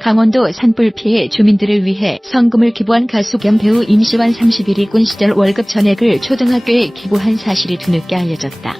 강원도 산불 피해 주민들을 위해 성금을 기부한 가수 겸 배우 임시완 31이 군 시절 월급 전액을 초등학교에 기부한 사실이 뒤늦게 알려졌다.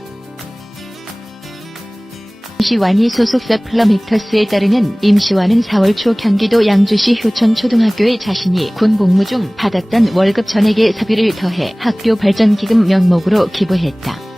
임시완이 소속사 플러미터스에 따르면 임시완은 4월 초 경기도 양주시 효천 초등학교에 자신이 군 복무 중 받았던 월급 전액의 사비를 더해 학교 발전기금 명목으로 기부했다.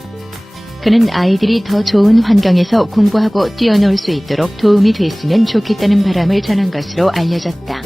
그는 아이들이 더 좋은 환경에서 공부하고 뛰어놀 수 있도록 도움이 됐으면 좋겠다는 바람을 전한 것으로 알려졌다.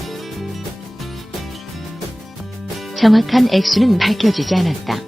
정확한 액수는 밝혀지지 않았다.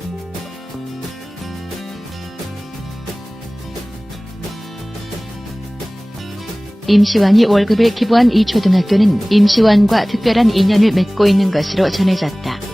임시완이 월급을 기부한 이 초등학교는 임시완과 특별한 인연을 맺고 있는 것으로 전해졌다.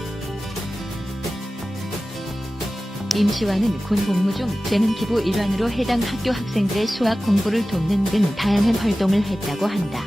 임시완은 군 복무 중 재능 기부 일환으로 해당 학교 학생들의 수학 공부를 돕는 등 다양한 활동을 했다고 한다.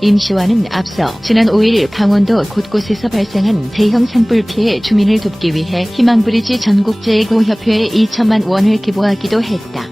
임시완은 앞서 지난 5일 강원도 곳곳에서 발생한 대형 산불 피해 주민을 돕기 위해 희망브리지 전국재해고협회에 2천만 원을 기부하기도 했다.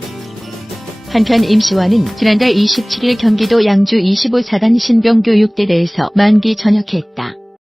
한편 임시완은 지난달 27일 경기도 양주 25사단 신병교육대대에서 만기 전역했다.